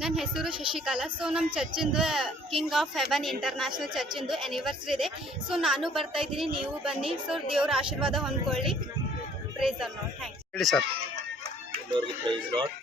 ನನ್ನ ಹೆಸರು ಶಶಿಕಲಾ. ಸೊ ನಮ್ಮ ಚರ್ಚಿಂದು ಕಿಂಗ್ ಆಫ್ ಹೆವನ್ ಇಂಟರ್ನ್ಯಾಷನಲ್ ಚರ್ಚಿಂದು ಆ್ಯನಿವರ್ಸರಿ ಇದೆ. ಸೊ ನಾನು ಬರ್ತಾ ಇದ್ದೀನಿ ನೀವು ಬನ್ನಿ. ಸೊ ದೇವ್ರ ಆಶೀರ್ವಾದ ಹೊಂದ್ಕೊಳ್ಳಿ. ಪ್ರೈಸ್ ಅರ್ ನೋಡಿ ಥ್ಯಾಂಕ್ಸ್ ಹೇಳಿ ಸರ್. ಎಲ್ಲರಿಗೂ ಪ್ರೈಸ್ ಲಾಟ್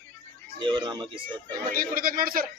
ದೇವರ ನಾಮಕ್ಕೆ ಸರ್.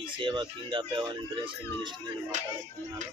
ಈ ಸೇವಾ ಕಿಂಗ್ ಆಫ್ ಹೆವನ್ ಇಂಟರ್ನ್ಯಾಷನಲ್ ಮಿನಿಸ್ಟ್ರಿಯಿಂದ ಮಾತಾಡ್ತೀನಿ ನಾನು.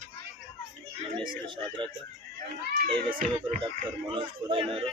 ನಮ್ಮ ಹೆಸರು ಶಾದ್ರಕ. ದೈವ ಸೇವಕರು ಡಾಕ್ಟರ್ ಮನೋಜ್ ಕೊಲೈನವರು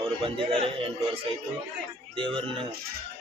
ಅವರು ಬಂದಿದ್ದಾರೆ ಎಂಟು ವರ್ಷ ಆಯಿತು. ದೇವರನ್ನ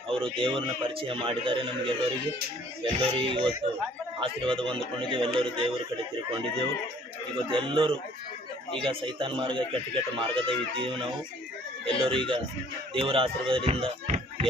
ಅವರು ದೇವರನ್ನ ಪರಿಚಯ ಮಾಡಿದ್ದಾರೆ ನಮಗೆಲ್ಲರಿಗೆ ಎಲ್ಲರೂ ಇವತ್ತು ಆಶೀರ್ವಾದ ಹೊಂದಿಕೊಂಡಿದ್ದೆವು. ಎಲ್ಲರೂ ದೇವರ ಕಡೆ ತಿಳ್ಕೊಂಡಿದ್ದೆವು ಇವತ್ತು ಎಲ್ಲರೂ ಈಗ ಸೈತಾನ್ ಮಾರ್ಗ ಕೆಟ್ಟ ಕೆಟ್ಟ ಮಾರ್ಗದಲ್ಲಿದ್ದೀವಿ ನಾವು. ಎಲ್ಲರೂ ಈಗ ದೇವರ ಆಶೀರ್ವಾದದಿಂದ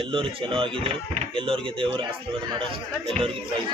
ಎಲ್ಲರೂ ಚಲೋ ಆಗಿದ್ದೆವು. ಎಲ್ಲರಿಗೆ ದೇವರ ಆಶೀರ್ವಾದ ಮಾಡೋಣ. ಎಲ್ಲರಿಗೂ ಪ್ರೈಸ್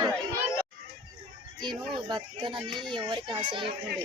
నేను బతుకనని ఎవరికి ఆశ లేకుండే.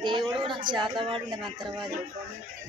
దేవుడు నాకు శాతవాడు మంత్రవాది.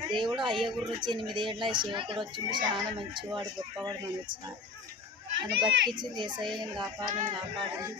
దేవుడు అయ్య గురించి ఎనిమిదేళ్ళ సేవకుడు వచ్చిండు. చాలా మంచివాడు గొప్పవాడు మన వచ్చినాడు నన్ను బతికించింది ఏసయ్య నేను కాపాడు కాపాడింది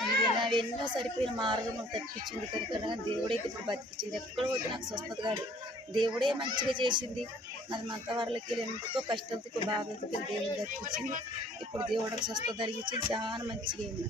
నేను ఎన్నో సరిపోయిన మార్గం తప్పించింది కనుక దేవుడైతే ఇప్పుడు బతికించింది ఎక్కడ పోతే నాకు స్వస్థత కాదు. దేవుడే మంచిగా చేసింది. నాకు మంత వాళ్ళకి ఎంతో కష్టంతో బాధలతో దేవుడు బతికించింది ఇప్పుడు దేవుడు స్వస్థత కలిగించింది. చాలా మంచిగా అయింది.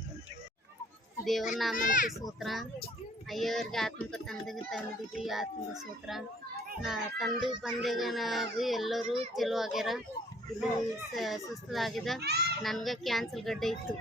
నాకు. ದೇವ್ರ ನಾಮಕ್ಕೆ ಸೂತ್ರ. ಅಯ್ಯವ್ರಿಗೆ ಆತ್ಮಕ ತಂದೆಗೆ ತಂದಿಗೆ ಆತ್ಮಕ ಸೂತ್ರ. ನಾ ತಂದೆ ಬಂದೆಗ ನಾವು ಎಲ್ಲರೂ ಚಲೋ ಆಗ್ಯಾರ. ಇದು ಸುಸ್ತಾಗಿದೆ ನನಗೆ ಕ್ಯಾನ್ಸಲ್ ಗಡ್ಡೆ ಇತ್ತು.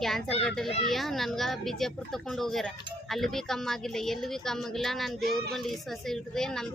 ಕ್ಯಾನ್ಸಲ್ ಗಡ್ಡೆಲಿ ಬಿಯ ನನಗೆ ಬಿಜಾಪುರ ತಗೊಂಡು ಹೋಗ್ಯಾರ. ಅಲ್ಲಿ ಭೀ ಕಮ್ಮಿ ಆಗಿಲ್ಲ. ಎಲ್ಲಿ ಭೀ ಕಮ್ಮಾಗಿಲ್ಲ ನಾನು ದೇವ್ರ ಬಂದು ವಿಶ್ವಾಸ ಇಟ್ಟಿದೆ ನಮ್ಮ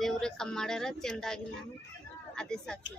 ದೇವ್ರಿಗೆ ಕಮ್ಮಿ ಮಾಡ್ಯಾರ. ಚೆಂದಾಗಿ ನಾನು ಅದೇ ಸಾಕಿ.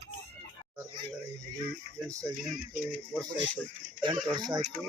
ಎಂಟು ವರ್ಷ ಆಯಿತು. ಎಂಟು ವರ್ಷ ಆಯಿತು.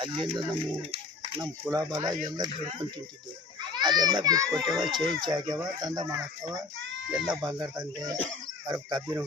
ಅಲ್ಲಿಂದ ನಮ್ಮ ನಮ್ಮ ಕುಲ ಬಲ ಎಲ್ಲ ಬೆಳ್ಕೊಂಡು ತಿಂತಿದ್ದೆವು ಅದೆಲ್ಲ ಬಿಟ್ಕೊಟ್ಟೆವ ಚೇಂಜ್ ಆಗ್ಯಾವ ದಂಧ ಮಾಡತ್ತವ, ಎಲ್ಲ ಬಂಗಾರ ತಂದೆ ಅವ್ರ ಕಬ್ಬಿನ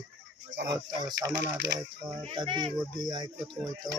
ಸಾಮಾನು ಅದು ಆಯ್ತು ಡಬ್ಬಿ ಒಬ್ಬಿ ಆಯ್ಕೋತ ಹೋಯ್ತವ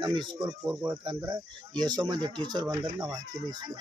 ನಮ್ಮ ಸ್ಕೂಲ್ ಪೋರ್ಕೊಳಕಂದ್ರೆ ಎಷ್ಟೋ ಮಂದಿ ಟೀಚರ್ ಬಂದ್ರೆ ನಾವು ಹಾಕಿಲ್ಲ ಸ್ಕೂಲ್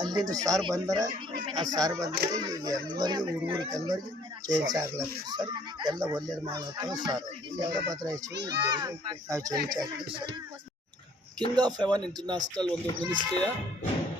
ಅಲ್ಲಿಂದ ಸಾರ್ ಬಂದ್ರೆ, ಆ ಸಾರ್ ಬಂದರೆ ಎಲ್ಲರಿಗೂ, ಹುಡುಗರಿಗೆ ಎಲ್ಲರಿಗೂ ಚೇಂಜ್ ಆಗ್ಲತ್ತ ಸರ್ ಎಲ್ಲ ಒಳ್ಳೇದು ಮಾಡ್ಲತ್ತವ ಸಾರ್ ಎಲ್ಲ ಬದಲಾಯಿಸಿ ಇಲ್ಲಿ ನಾವು ಚೇಂಜ್ ಆಗ್ತೀವಿ sir king of heaven international ಒಂದು ಮಿನಿಸ್ಟ್ರಿಯ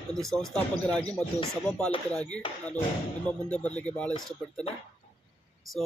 ಒಂದು ಸಂಸ್ಥಾಪಕರಾಗಿ ಮತ್ತು ಸಭಾಪಾಲಕರಾಗಿ ನಾನು ನಿಮ್ಮ ಮುಂದೆ ಬರಲಿಕ್ಕೆ ಭಾಳ ಇಷ್ಟಪಡ್ತೇನೆ. ಸೊ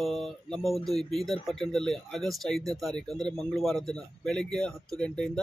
ನಮ್ಮ ಒಂದು ಈ ಬೀದರ್ ಪಟ್ಟಣದಲ್ಲಿ ಆಗಸ್ಟ್ ಐದನೇ ತಾರೀಕು ಅಂದರೆ ಮಂಗಳವಾರ ದಿನ ಬೆಳಗ್ಗೆ ಹತ್ತು ಗಂಟೆಯಿಂದ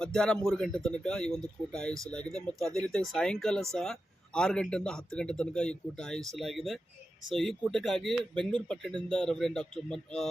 ಮಧ್ಯಾಹ್ನ ಮೂರು ಗಂಟೆ ತನಕ ಈ ಒಂದು ಕೂಟ ಆಯೋಜಿಸಲಾಗಿದೆ. ಮತ್ತು ಅದೇ ರೀತಿಯಾಗಿ ಸಾಯಂಕಾಲ ಸಹ ಆರು ಗಂಟೆಯಿಂದ ಹತ್ತು ಗಂಟೆ ತನಕ ಈ ಕೂಟ ಆಯೋಜಿಸಲಾಗಿದೆ. ಸೊ ಈ ಕೂಟಕ್ಕಾಗಿ ಬೆಂಗಳೂರು ಪಟ್ಟಣದಿಂದ ರೆವರೆಂಡ್ ಡಾಕ್ಟರ್ ಮನ್ ಆ,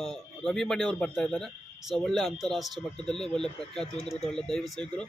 ರವಿ ಮಣಿ ಅವರು ಬರ್ತಾ ಇದ್ದಾರೆ. ಸೊ ಒಳ್ಳೆ ಅಂತಾರಾಷ್ಟ್ರೀಯ ಮಟ್ಟದಲ್ಲಿ ಒಳ್ಳೆ ಪ್ರಖ್ಯಾತಿ ಹೊಂದಿರೋದು ಒಳ್ಳೆ ದೈವ ಸೇವಕರು,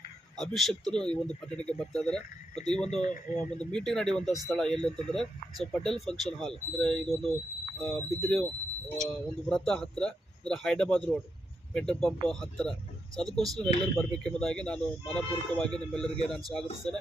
ಅಭಿಷಕ್ತರು ಈ ಒಂದು ಪಟ್ಟಣಕ್ಕೆ ಬರ್ತಾ ಇದ್ದಾರೆ ಮತ್ತು ಈ ಒಂದು ಒಂದು ಮೀಟಿಂಗ್ ನಡೆಯುವಂಥ ಸ್ಥಳ ಎಲ್ಲಿ ಅಂತಂದರೆ, ಸೊ ಪಟೇಲ್ ಫಂಕ್ಷನ್ ಹಾಲ್ ಅಂದರೆ ಇದೊಂದು ಬಿದ್ರಿ ಒಂದು ವ್ರತ ಹತ್ತಿರ ಅಂದರೆ ಹೈದರಾಬಾದ್ ರೋಡ್ ಪೆಟ್ರೋಲ್ ಪಂಪ್ ಹತ್ತಿರ. ಸೊ ಅದಕ್ಕೋಸ್ಕರ ಎಲ್ಲರೂ ಬರಬೇಕೆಂಬುದಾಗಿ ನಾನು ಮನಪೂರ್ವಕವಾಗಿ ನಿಮ್ಮೆಲ್ಲರಿಗೆ ನಾನು ಸ್ವಾಗತಿಸ್ತೇನೆ.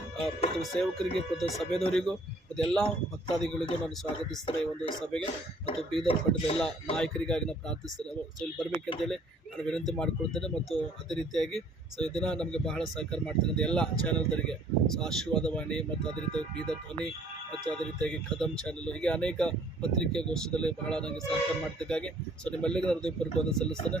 ಪ್ರತಿ ಸೇವಕರಿಗೆ, ಪ್ರತಿ ಸಭೆದವರಿಗೂ ಮತ್ತು ಎಲ್ಲ ಭಕ್ತಾದಿಗಳಿಗೂ ನಾನು ಸ್ವಾಗತಿಸ್ತೇನೆ ಈ ಒಂದು ಸಭೆಗೆ. ಮತ್ತು ಬೀದರ್ ಪಟ್ಟದ ಎಲ್ಲ ನಾಯಕರಿಗಾಗಿ ನಾನು ಪ್ರಾರ್ಥಿಸ್ತೇನೆ. ಸೊ, ಇಲ್ಲಿ ಬರಬೇಕಂತೇಳಿ ನಾನು ವಿನಂತಿ ಮಾಡಿಕೊಳ್ತೇನೆ. ಮತ್ತು ಅದೇ ರೀತಿಯಾಗಿ, ಸೊ ಇದನ್ನು ನಮಗೆ ಬಹಳ ಸಹಕಾರ ಮಾಡ್ತೇನೆ ಎಲ್ಲ ಚಾನಲ್ದರಿಗೆ ಸೊ, ಆಶೀರ್ವಾದವಾಣಿ ಮತ್ತು ಅದೇ ರೀತಿಯಾಗಿ ಬೀದರ್ ಧ್ವನಿ ಮತ್ತು ಅದೇ ರೀತಿಯಾಗಿ ಕದಂ ಚಾನೆಲ್ ಹೀಗೆ ಅನೇಕ ಪತ್ರಿಕೆ ಗೋಷ್ಠದಲ್ಲಿ ಬಹಳ ನನಗೆ ಸಹಕಾರ ಮಾಡಿದ್ದಕ್ಕಾಗಿ ಸೊ ನಿಮ್ಮೆಲ್ಲರಿಗೂ ನಾನು ಹೃದಯಪೂರ್ವಕವಾಗಿ ಸಲ್ಲಿಸ್ತೇನೆ.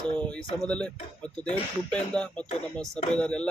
ಸೊ ಈ ಸಮಯದಲ್ಲಿ ಮತ್ತು ದೇವ್ರ ಕೃಪೆಯಿಂದ ಮತ್ತು ನಮ್ಮ ಸಭೆಯವರೆಲ್ಲ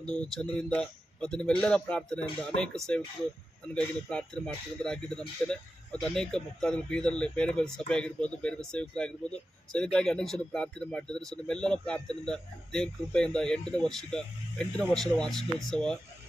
ಒಂದು ಜನರಿಂದ ಮತ್ತು ನಿಮ್ಮೆಲ್ಲರ ಪ್ರಾರ್ಥನೆಯಿಂದ ಅನೇಕ ಸೇವಕರು ನನಗಾಗಿ ಪ್ರಾರ್ಥನೆ ಮಾಡ್ತಿರೋದ್ರ ಆಗಿದೆ ನಂಬ್ತೇನೆ. ಮತ್ತು ಅನೇಕ ಭಕ್ತಾದಿಗಳು ಬೀದರಲ್ಲಿ ಬೇರೆ ಬೇರೆ ಸಭೆ ಆಗಿರ್ಬೋದು ಬೇರೆ ಬೇರೆ ಸೇವಕರಾಗಿರ್ಬೋದು. ಸೊ ಇದಕ್ಕಾಗಿ ಅನೇಕ ಜನ ಪ್ರಾರ್ಥನೆ ಮಾಡ್ತಿದ್ದಾರೆ. ಸೊ ನಿಮ್ಮೆಲ್ಲರ ಪ್ರಾರ್ಥನೆಯಿಂದ, ದೇವ್ರ ಕೃಪೆಯಿಂದ ಎಂಟನೇ ವರ್ಷದ ಎಂಟನೇ ವರ್ಷದ ವಾರ್ಷಿಕೋತ್ಸವ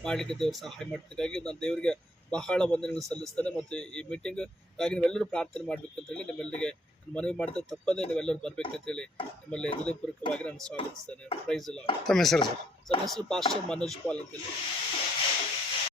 ಮಾಡಲಿಕ್ಕೆ ದೇವ್ರು ಸಹಾಯ ಮಾಡ್ತಿದ್ದಾಗಿ ನಾನು ದೇವರಿಗೆ ಬಹಳ ವಂದನೆಗಳು ಸಲ್ಲಿಸ್ತೇನೆ ಮತ್ತು ಈ ಮೀಟಿಂಗ್ ಮೀಟಿಂಗ್ಗಾಗಿ ನೀವೆಲ್ಲರೂ ಪ್ರಾರ್ಥನೆ ಮಾಡಬೇಕಂತೇಳಿ ನಿಮ್ಮೆಲ್ಲರಿಗೆ ನಾನು ಮನವಿ ಮಾಡಿದ್ರೆ ತಪ್ಪದೇ ನೀವೆಲ್ಲರೂ ಬರಬೇಕಂತೇಳಿ ನಿಮ್ಮಲ್ಲಿ ಹೃದಯಪೂರ್ವಕವಾಗಿ ನಾನು ಸ್ವಾಗತಿಸ್ತೇನೆ. ಪ್ರೈಸ್ ಇಲ್ಲ ತಮ್ಮ ಹೆಸರು ಸರ್? ಸರ್ ನನ್ನ ಹೆಸರು ಪಾಸ್ಟರ್ ಮನೋಜ್ ಪಾಲ್ ಅಂತೇಳಿ